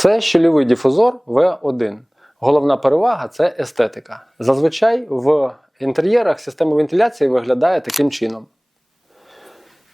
Це щільовий дифузор V1. Головна перевага це естетика. Зазвичай в інтер'єрах система вентиляції виглядає таким чином.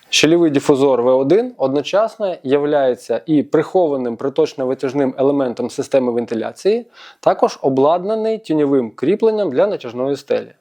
Щільовий дифузор V1 одночасно є і прихованим приточно-витяжним елементом системи вентиляції, також обладнаний тіньовим кріпленням для натяжної стелі.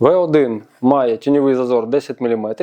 V1 має тіньовий зазор 10 мм,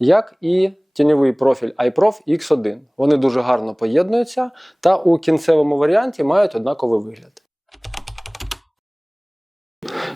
як і тіньовий профіль iProf X1. Вони дуже гарно поєднуються та у кінцевому варіанті мають однаковий вигляд.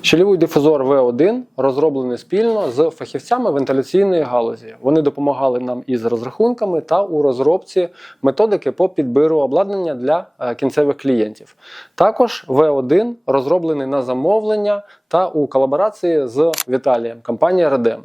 Щільовий дифузор V1 розроблений спільно з фахівцями вентиляційної галузі. Вони допомагали нам із розрахунками та у розробці методики по підбиру обладнання для е, кінцевих клієнтів. Також V1 розроблений на замовлення та у колаборації з Віталієм, компанія Redem.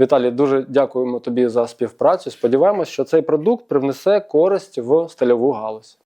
Віталій, дуже дякуємо тобі за співпрацю. Сподіваємось, що цей продукт привнесе користь в стильову галузь.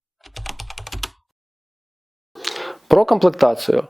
Про комплектацію.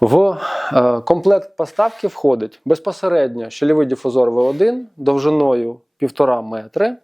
В е, комплект поставки входить безпосередньо щільовий дифузор V1 довжиною 1,5 метри,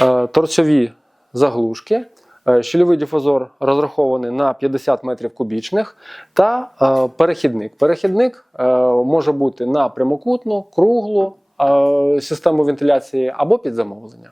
е, торцьові заглушки. Е, Щільовий дифузор розрахований на 50 метрів кубічних та перехідник. Перехідник може бути на прямокутну, круглу систему вентиляції або під замовлення.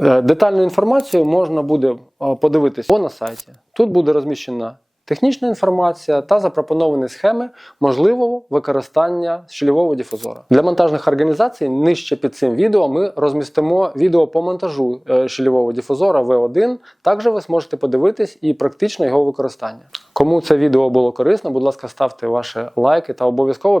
Е, Детальну інформацію можна буде подивитися подивитись на сайті. Тут буде розміщена технічна інформація та запропоновані схеми можливого використання щільового дифузора. Для монтажних організацій нижче під цим відео ми розмістимо відео по монтажу е, щільового дифузора V1. Також ви зможете подивитись і практично його використання. Кому це відео було корисно, будь ласка, ставте ваші лайки та обов'язково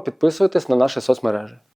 підписуйтесь на наші соцмережі.